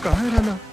Kahraman.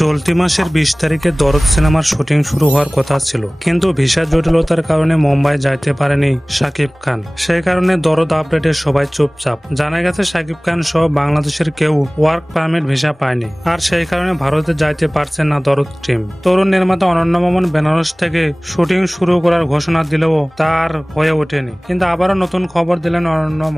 চলতি মাসের বিশ তারিখে দরদ সিনেমার শুটিং শুরু হওয়ার কথা ছিল। কিন্তু ভিসা জটিলতার কারণে মুম্বাই যাইতে পারেনি শাকিব খান। সেই কারণে দরদ আপডেটে সবাই চুপচাপ। জানা গেছে শাকিব খান সহ বাংলাদেশের কেউ ওয়ার্ক পারমিট ভিসা পায়নি। আর সেই কারণে ভারতে যাইতে পারছে না দরদ টিম। তরুণ নির্মাতা অনন্য মামন বেনারস থেকে শুটিং শুরু করার ঘোষণা দিলেও তার হয়ে ওঠেনি। কিন্তু আবারও নতুন খবর দিলেন অনন্য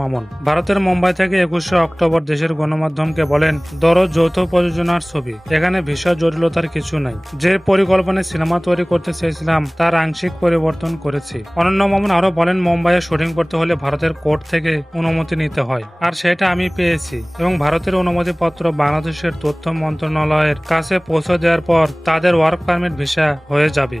মামন। ভারতের মুম্বাই থেকে একুশে অক্টোবর দেশের গণমাধ্যমকে বলেন, দরদ যৌথ প্রযোজনার ছবি। এখানে ভীষণ জটিলতার কিছু নাই। যে পরিকল্পনায় সিনেমা তৈরি করতে চেয়েছিলাম, তার আংশিক পরিবর্তন করেছি। অনন্য মামুন আরও বলেন, মুম্বাইয়ে শুটিং করতে হলে ভারতের কোর্ট থেকে অনুমতি নিতে হয়। আর সেটা আমি পেয়েছি। এবং ভারতের অনুমতিপত্র বাংলাদেশের তথ্য মন্ত্রণালয়ের কাছে পৌঁছে দেওয়ার পর তাদের ওয়ার্ক পারমিট ভিসা হয়ে যাবে।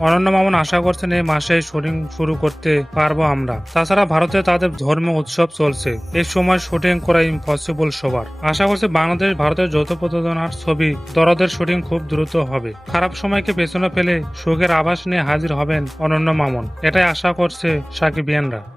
অনন্য মামুন আশা করছেন, এই মাসে শুটিং শুরু করতে পারব আমরা। তাছাড়া ভারতে তাদের ধর্মীয় উৎসব চলছে। এই সময় শুটিং করা ইম্পসিবল সবার। আশা করছি, বাংলাদেশ ভারতের যৌথ প্রযোজনার ছবি দরদের শুটিং খুব দ্রুত হবে। খারাপ সময়কে পেছনে ফেলে শোকের আভাস নিয়ে হাজির হবেন অনন্য মামন। এটাই আশা করছে সাকিবিয়ানরা।